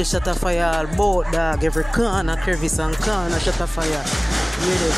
Yeah, shut a fire all boat dog. Every corner, crevice and corner, shut a fire. Hear that?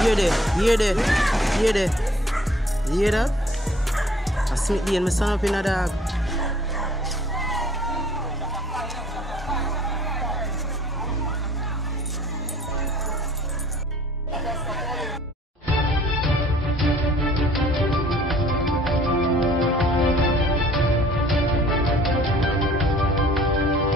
Hear that? Hear that? Hear that? Hear that? I Smith D and me son up in a dog.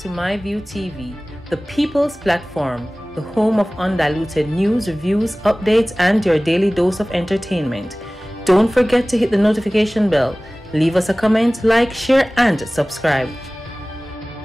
To MyView TV, the people's platform, the home of undiluted news, reviews, updates, and your daily dose of entertainment. Don't forget to hit the notification bell, leave us a comment, like, share, and subscribe.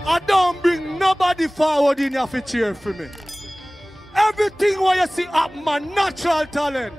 I don't bring nobody forward in to cheer for me. Everything what you see up my natural talent.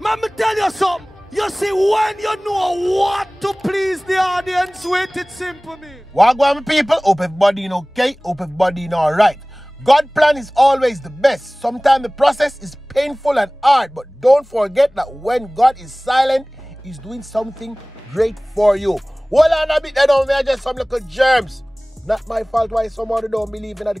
Man, me tell you something. You see, when you know what to please the audience with, it's simple me. Wagwan people, hope everybody in okay, hope everybody in alright. God plan is always the best. Sometimes the process is painful and hard, but don't forget that when God is silent, He's doing something great for you. Hold on a bit, they don't me just some little germs. Not my fault why somebody don't believe in the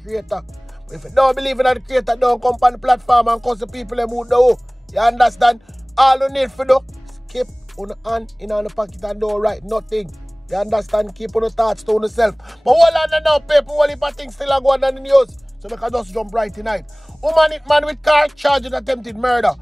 creator. But if you don't believe in the creator, don't come on the platform and cause the people them who do. You understand? All you need for is keep on hand in on the pocket and don't write nothing. You understand? Keep on the thoughts to yourself. But hold on now, people, all the things still are going on in the news. So we can just jump right tonight. Woman hit man with car charged with attempted murder.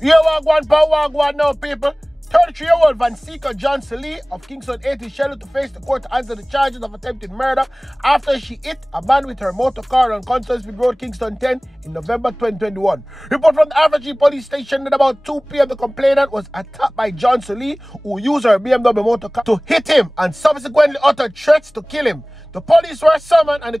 You want one power one now, people. 33-year-old Vansika John Lee of Kingston 80 is scheduled to face the court answer the charges of attempted murder after she hit a man with her motor car on Constance Road, Kingston 10 in November 2021. Report from the Average police station at about 2 p.m. the complainant was attacked by John Lee who used her BMW motor car to hit him and subsequently uttered threats to kill him. The police were summoned and the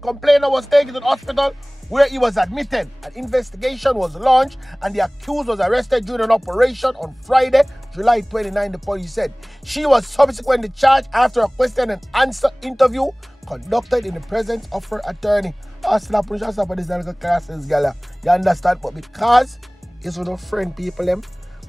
complainant was taken to the hospital where he was admitted. An investigation was launched and the accused was arrested during an operation on Friday, July 29, the police said. She was subsequently charged after a question and answer interview conducted in the presence of her attorney. I slap push us up this classes, girl. You understand? But because it's with a friend people, them,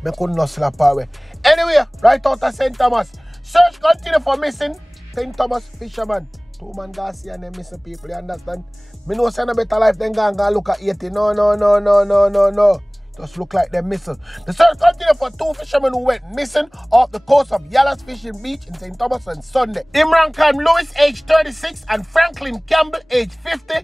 me could not slap her away. Anyway, right out of St. Thomas. Search continue for missing St. Thomas fisherman. Two man Garcia and them missing people, you understand? Me know send a better life than and look at 80. No, no, no, no, no, no, no. Just look like they're missing. The search continued for two fishermen who went missing off the coast of Yallahs Fishing Beach in St. Thomas on Sunday. Imran Khan Lewis, age 36, and Franklin Campbell, age 50,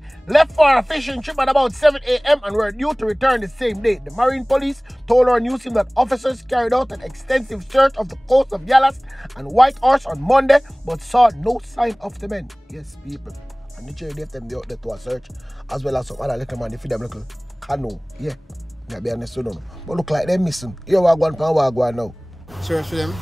left for a fishing trip at about 7 a.m. and were due to return the same day. The Marine Police told our news team that officers carried out an extensive search of the coast of Yallahs and White Horse on Monday, but saw no sign of the men. Yes, people. And jury left them out there to a search, as well as some other little man, they them little canoe. Yeah. Yeah, be honest with them. But look like they're missing. Here we are where we are now. search for them.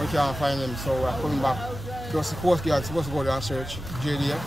We can't find them, so we're coming back. Coast guard supposed to go there and search JD.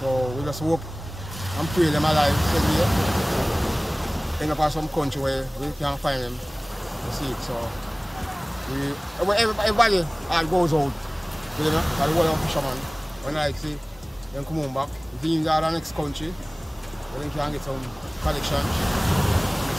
So we just hope and pray them alive. We end up in some country where we can't find them. You see, it, so we everybody, all goes out. You know, and the whole of fishermen. When I see them come home back, the teams are the next country, they can get some collection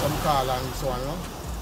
some call and so on, you know.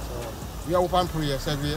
So we are open prayer, said we.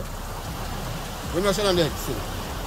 We not there still.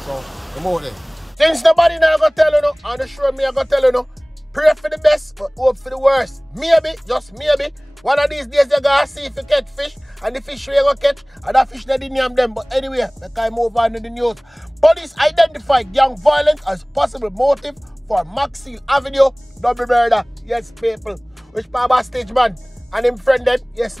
So I'm out there. Since nobody now gonna tell you no, on the show me I gonna tell you no. Pray for the best, but hope for the worst. Maybe, just maybe, one of these days you gonna see if you catch fish, and the fish you gonna catch, and that fish they didn't name them. But anyway, let's move on to the news. Police identified gang violence as possible motive for Maxfield Avenue double murder. Yes, people. Which Papa stage man? And him friend then, yes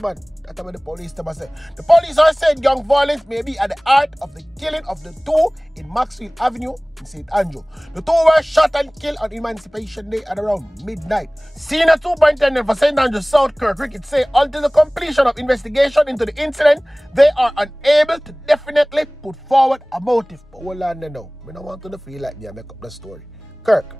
man, that's what the police tell say. The police are saying young violence may be at the heart of the killing of the two in Maxfield Avenue in St. Andrew. The two were shot and killed on Emancipation Day at around midnight. Senior Superintendent for St. Andrew South Kirk Ricketts say until the completion of investigation into the incident, they are unable to definitely put forward a motive. But hold on now. We don't want to feel like they make up the story. Kirk,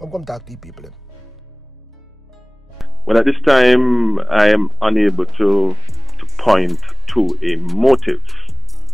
come come talk to the people. Then. Well, at this time, I am unable to, to point to a motive.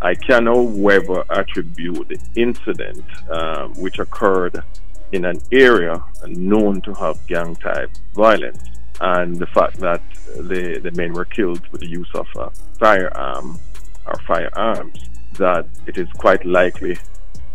I can, however, attribute the incident uh, which occurred in an area known to have gang type violence and the fact that the, the men were killed with the use of a firearm or firearms, that it is quite likely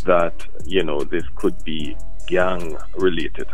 that, you know, this could be gang related.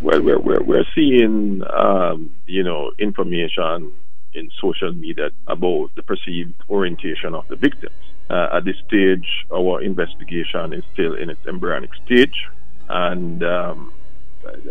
Well, we're, we're, we're seeing, um, you know, information in social media about the perceived orientation of the victims. Uh, at this stage, our investigation is still in its embryonic stage, and um,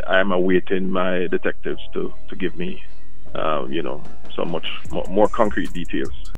I'm awaiting my detectives to, to give me, uh, you know, so much more, more, concrete details.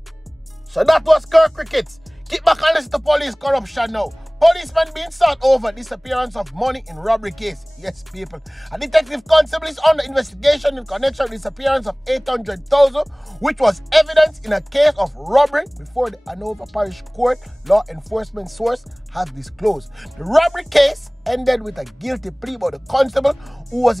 So that was Kirk Ricketts. Keep back and listen to police corruption now. Policeman being sought over disappearance of money in robbery case. Yes, people. A detective constable is under investigation in connection with disappearance of 800,000, which was evidence in a case of robbery before the Hanover Parish Court law enforcement source has disclosed. The robbery case ended with a guilty plea, by the constable who was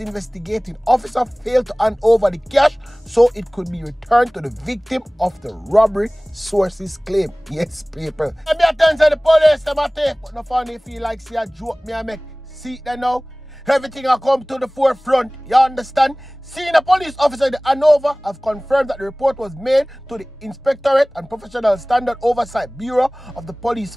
investigating officer failed to hand over the cash so it could be returned to the victim of the robbery source's claim. Yes, people. Let me attend to the police, them but no funny feel like see a joke me I make. See them now. Everything I come to the forefront, you understand? Senior police officer in Hanover have confirmed that the report was made to the Inspectorate and Professional Standard Oversight Bureau of the Police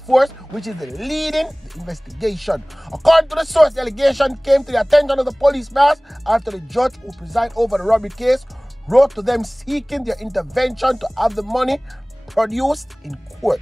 Force, which is leading the investigation. According to the source, the allegation came to the attention of the police mass after the judge who presided over the robbery case wrote to them seeking their intervention to have the money produced in court.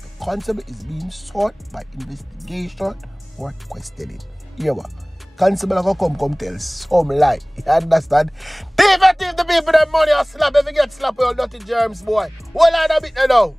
The constable is being sought by investigation or questioning. Here what? Constable go come come tell some lie. You understand? Thief a thief the people that money or slap. If you get slap with your dirty germs, boy. Hold on a bit now.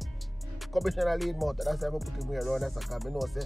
Commissioner lead mouth. That's why I put him around as a cab. You know, say,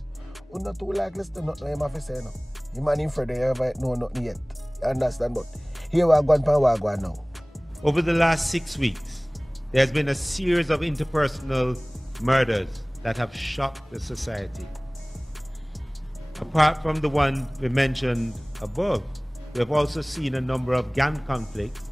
we're not too likely to not know him have to say no. You man in of you ever know nothing yet. You understand? But here we are going pan we are going now. Over the last six weeks, there has been a series of interpersonal murders that have shocked the society. Apart from the one we mentioned above, we have also seen a number of gang conflicts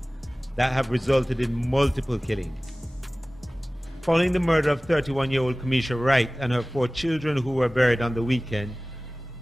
that have resulted in multiple killings. Following the murder of 31 year old Kamisha Wright and her four children who were buried on the weekend,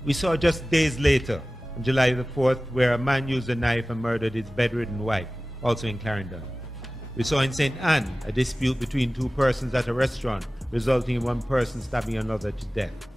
we saw just days later, on July the 4th, where a man used a knife and murdered his bedridden wife, also in Clarendon. We saw in St. Anne a dispute between two persons at a restaurant, resulting in one person stabbing another to death.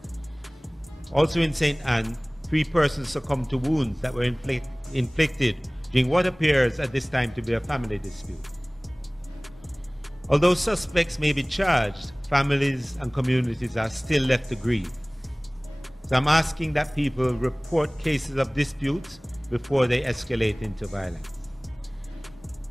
Also in St. Anne, three persons succumbed to wounds that were inflict inflicted during what appears at this time to be a family dispute. Although suspects may be charged, families and communities are still left to grieve. So I'm asking that people report cases of disputes before they escalate into violence.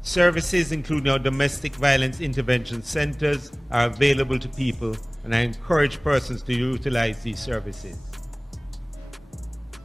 Services, including our domestic violence intervention centers, are available to people, and I encourage persons to utilize these services.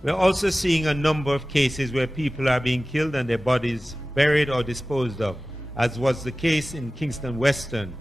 We're also seeing a number of cases where people are being killed and their bodies buried or disposed of, as was the case in Kingston Western,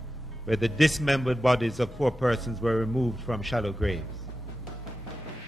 where the dismembered bodies of four persons were removed from shallow graves.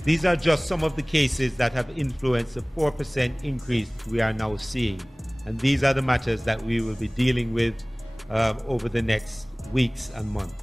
These are just some of the cases that have influenced the 4% increase we are now seeing. And these are the matters that we will be dealing with uh, over the next weeks and months.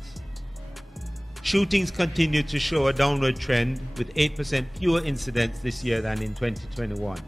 Shootings continue to show a downward trend with 8% fewer incidents this year than in 2021.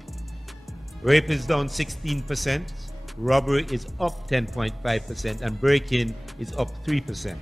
Rape is down 16%, robbery is up 10.5%, and break in is up 3%.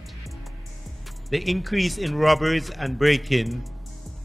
The increase in robberies and break in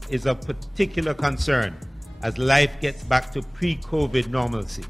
is of particular concern as life gets back to pre COVID normalcy.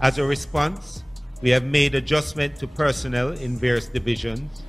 As a response, we have made adjustment to personnel in various divisions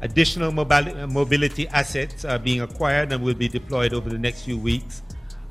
Additional uh, mobility assets are being acquired and will be deployed over the next few weeks.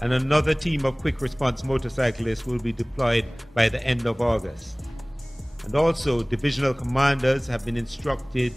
And another team of quick response motorcyclists will be deployed by the end of August. And also, divisional commanders have been instructed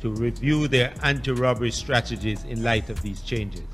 to review their anti robbery strategies in light of these changes.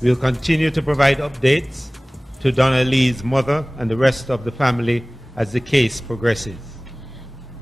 We'll continue to provide updates to Donna Lee's mother and the rest of the family as the case progresses.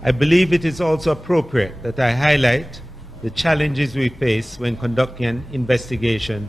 I believe it is also appropriate that I highlight the challenges we face when conducting an investigation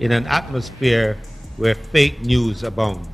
in an atmosphere where fake news abounds.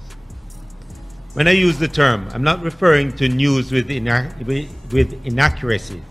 When I use the term, I'm not referring to news with, with inaccuracies.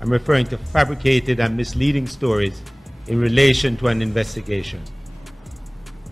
I'm referring to fabricated and misleading stories in relation to an investigation.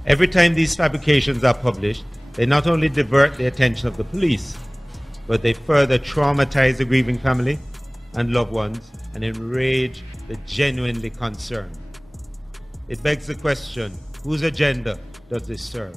Every time these fabrications are published, They not only divert the attention of the police, but they further traumatize the grieving family and loved ones and enrage the genuinely concerned. It begs the question whose agenda does this serve?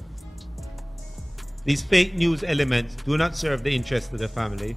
These fake news elements do not serve the interests of the family.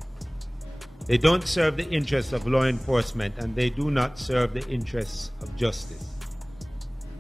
They don't serve the interests of law enforcement and they do not serve the interests of justice.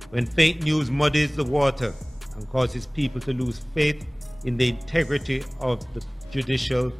When fake news muddies the water and causes people to lose faith in the integrity of the judicial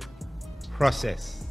process,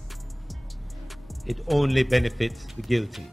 it only benefits the guilty.